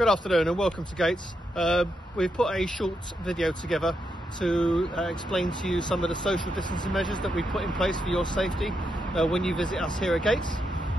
Good afternoon and welcome to Gates. Uh, we've put a short video together to uh, explain to you some of the social distancing measures that we put in place for your safety uh, when you visit us here at Gates.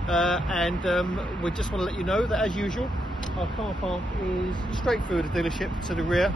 Uh, and um, we just want to let you know that as usual, our car park is straight through the dealership to the rear,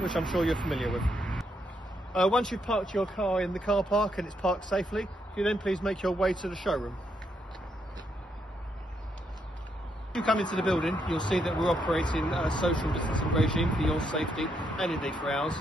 which I'm sure you're familiar with. Uh, once you've parked your car in the car park and it's parked safely, you then please make your way to the showroom. If you come into the building, you'll see that we're operating a social distancing regime for your safety and indeed for ours.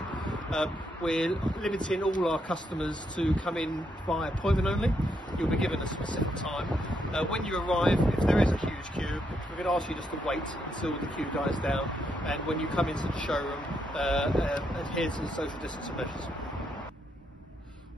Uh, we're limiting all our customers to come in by appointment only. You'll be given a specific time. Uh, when you arrive, if there is a huge queue, we're going to ask you just to wait until the queue dies down. And when you come into the showroom, uh, uh, adhere to the social distancing measures.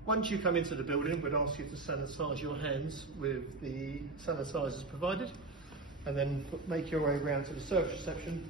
Once you come into the building, we'd ask you to sanitise your hands with the sanitisers provided and then make your way around to the service reception,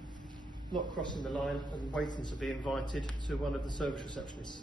not crossing the line and waiting to be invited to one of the service receptionists.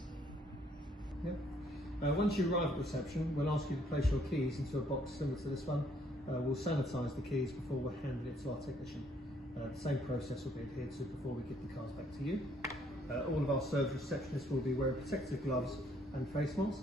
Yeah. Uh, once you arrive at reception, we'll ask you to place your keys into a box similar to this one. Uh, we'll sanitise the keys before we hand it to our technician. Uh, the same process will be adhered to before we give the cars back to you. Uh, all of our service receptionists will be wearing protective gloves and face masks.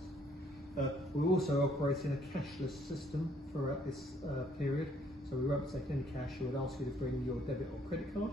Uh, we're also operating a cashless system throughout this uh, period, so we won't take any cash. We would ask you to bring your debit or credit card.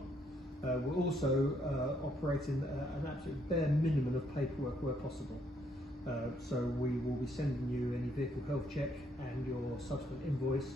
Uh, we're also uh, operating uh, an absolute bare minimum of paperwork where possible. Uh, so we will be sending you any vehicle health check and your subsequent invoice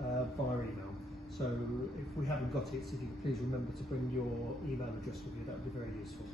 uh, via email. So if we haven't got it, if you could please remember to bring your email address with you, that would be very useful.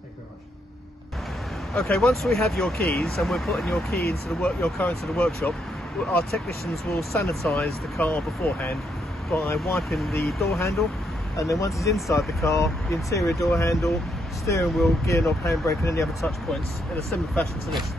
Thank you very much. Okay, once we have your keys and we're putting your key into the work, your car into the workshop, our technicians will sanitise the car beforehand by wiping the door handle and then once it's inside the car, the interior door handle, steering wheel, gear knob, handbrake and any other touch points in a similar fashion to this.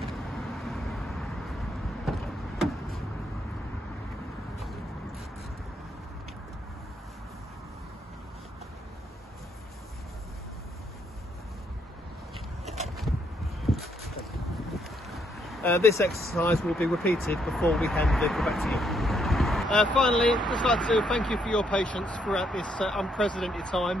Uh, this exercise will be repeated before we hand the vehicle back to you. Uh, finally, just like to thank you for your patience throughout this uh, unprecedented time.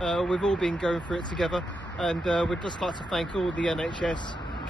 Uh, we've all been going through it together and uh, we'd just like to thank all the NHS,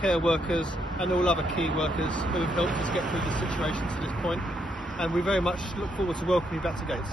care workers and all other key workers who have helped us get through this situation to this point. And we very much look forward to welcoming you back to Gates.